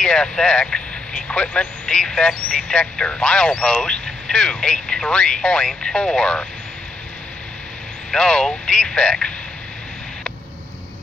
CSX Equipment Defect Detector. Milepost 283.4. No defects.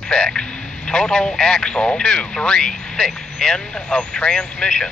Defects. Total axle 236. End of transmission.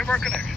Ever connection.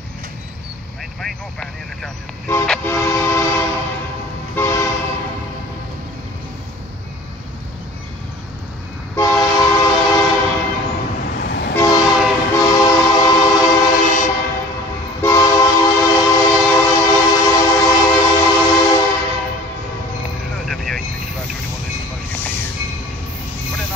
Main to main, northbound, in